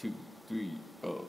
two three four